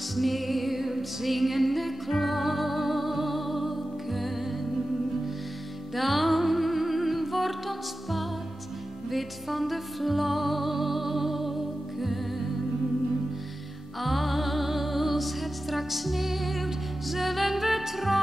sneeuwt zingende klokken. Dan wordt ons pad wit van de vlokken. Als het straks sneeuwt, zullen we trouwen.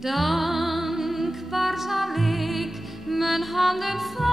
Dankbaar zal ik mijn handen vallen.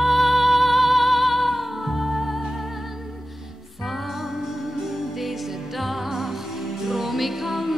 may come.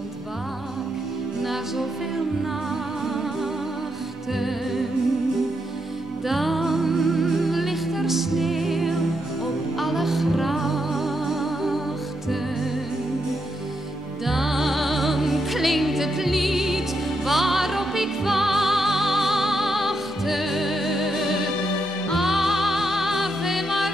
ontwaak na zoveel nachten, dan ligt er sneeuw op alle grachten. Dan klinkt het lied waarop ik wachtte.